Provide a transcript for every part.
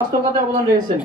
বাস্তবতায় অবদান রেখেছেন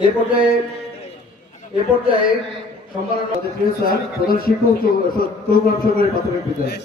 এ পর্যায়ে এ পর্যায়ে সম্মাননা প্রধান শিক্ষক চৌগ্রাম সরকারি প্রাথমিক বিদ্যালয়।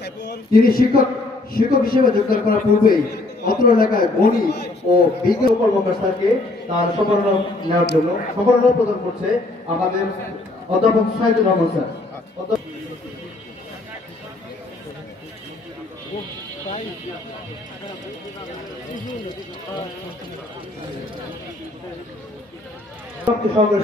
তিনি শিক্ষক শিক্ষক হিসেবে যোগদান করার পূর্বেই অত্র এলাকায় গণি ও বিজ্ঞান কর্মকার তার সম্মাননা নেওয়ার জন্য সম্মাননা প্রদান করছে আমাদের অধ্যাপক সাইদুর রহমান স্যার। অধ্যাপক-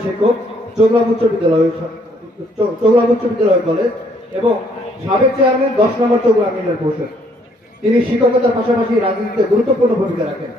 শিক্ষক চোগলাম উচ্চ বিদ্যালয় চোগলাম উচ্চ বিদ্যালয় কলেজ এবং সাবেক চেয়ারম্যান দশ নম্বর চোগলাম ইউনিয়ন পরিষদ। তিনি শিক্ষকতার পাশাপাশি রাজনীতিতে গুরুত্বপূর্ণ ভূমিকা রাখেন